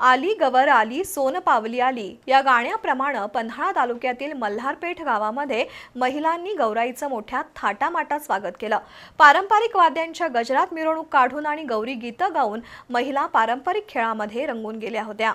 आली गवर आली सोन पावली आली. या गाण्याप्रमाणे पन्हाळा तालुक्यातील मल्हारपेठ गावामध्ये महिलांनी गौराईचं मोठ्या थाटामाटात स्वागत केलं. पारंपरिक वाद्यांच्या गजरात मिरवणूक काढून आणि गौरी गीतं गाऊन महिला पारंपरिक खेळामध्ये रंगून गेल्या होत्या.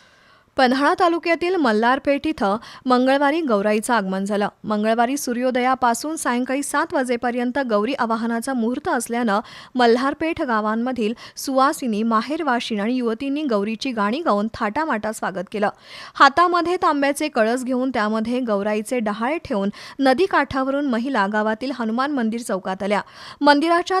पन्हाळा तालुक्यातील मल्हारपेठ इथं मंगळवारी गौराईचं आगमन झालं. मंगळवारी सूर्योदयापासून सायंकाळी सात वाजेपर्यंत गौरी आवाहनाचा मुहूर्त असल्यानं मल्हारपेठ गावांमधील सुवासिनी माहेरवाशीण आणि युवतींनी गौरीची गाणी गाऊन थाटामाटा स्वागत केलं. हातामध्ये तांब्याचे कळस घेऊन त्यामध्ये गौराईचे डहाळे ठेवून नदी काठावरून महिला गावातील हनुमान मंदिर चौकात आल्या. मंदिराच्या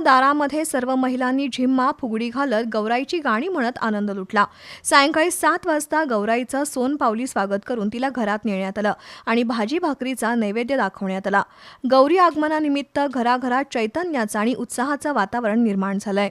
दारामध्ये सर्व महिलांनी झिम्मा फुगडी घालत गौराईची गाणी म्हणत आनंद लुटला. सायंकाळी सात वाजता तिचं सोनपावली स्वागत करून तिला घरात नेण्यात आलं आणि भाजी भाकरीचा नैवेद्य दाखवण्यात आला. गौरी आगमनानिमित्त घराघरात चैतन्याचं आणि उत्साहाचं वातावरण निर्माण झालंय.